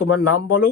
তোমার নাম বলো?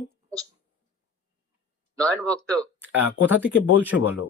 নয়ন ভক্ত। কোথা থেকে বলছো বলো?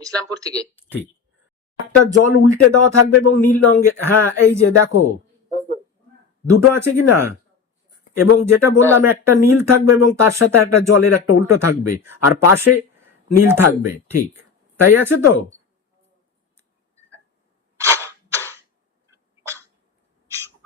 ইসলামপুর থেকে। ঠিক। একটা জল উল্টে দেওয়া থাকবে এবং নীল রঙের হ্যাঁ এই যে দেখো। দুটো আছে কি না? এবং যেটা বললাম একটা নীল থাকবে এবং তার সাথে একটা জলের একটা উল্টো থাকবে। আর পাশে নীল থাকবে ঠিক। তাই আছে তো?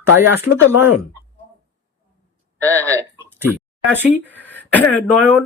তাই আসলো তো নয়ন? হ্যাঁ হ্যাঁ। আসি নয়ন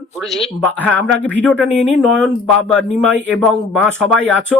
হ্যাঁ আমরা আগে ভিডিওটা নিয়ে নিই। নয়ন বাবা নিমাই এবং মা সবাই আছো।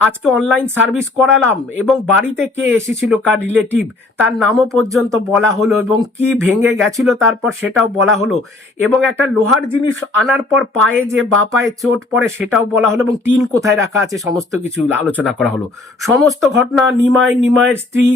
আজকে অনলাইন সার্ভিস করালাম এবং বাড়িতে কে এসেছিল কার রিলেটিভ তার নামও পর্যন্ত বলা হলো এবং কি ভেঙে গেছিল তারপর সেটাও বলা হলো এবং একটা লোহার জিনিস আনার পর পায়ে যে বা পায়ে চোট পড়ে সেটাও বলা হলো এবং টিন কোথায় রাখা আছে সমস্ত কিছু আলোচনা করা হলো। সমস্ত ঘটনা নিমাই নিমাইয়ের স্ত্রী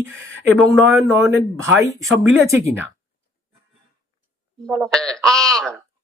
এবং নয়ন নয়নের ভাই সব মিলেছে কিনা?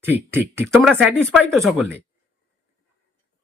ঠিক ঠিক ঠিক তোমরা স্যাটিসফাই তো সকলে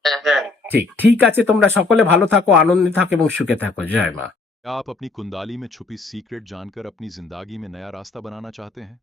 হ্যাঁ হ্যাঁ ঠিক ঠিক আছে তোমরা সকলে ভালো থাকো আনন্দে থাকো এবং সুখে থাকো জয় মা क्या आप अपनी कुंडली में छुपी सीक्रेट जानकर अपनी जिंदगी में नया रास्ता बनाना चाहते हैं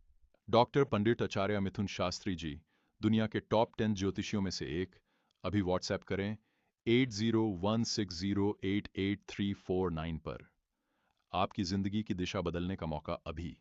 डॉक्टर पंडित आचार्य मिथुन शास्त्री जी दुनिया के टॉप टेन ज्योतिषियों में से एक अभी व्हाट्सएप करें eight zero one six zero eight eight three four nine पर आपकी जिंदगी की दिशा बदलने का मौका अभी